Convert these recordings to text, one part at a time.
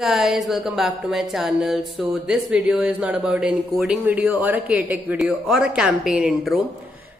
guys welcome back to my channel. So this video is not about any coding video or a KTech video or a campaign intro.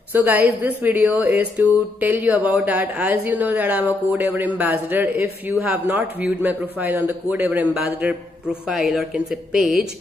So guys this video is to tell you about that. As you know that I'm a Code Codeavour ambassador. If you have not viewed my profile on the Code Codeavour ambassador profile or can say page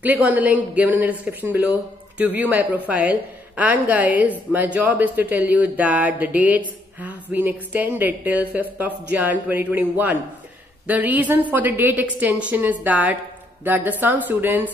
click on the link given in the description below to view my profile. And guys my job is to tell you that the dates have been extended till 5th of Jan 2021 the reason for the date extension is that that the some students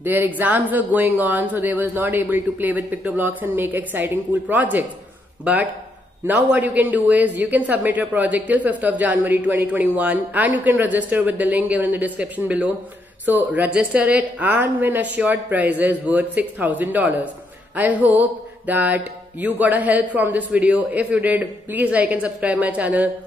their exams were going on so they was not able to play with PictoBlox and make exciting cool projects. But now what you can do is you can submit your project till 5th of January 2021 and you can register with the link given in the description below. So register it and win assured prizes worth $6,000. I hope that you got a help from this video. If you did, please like and subscribe my channel.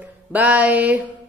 Bye.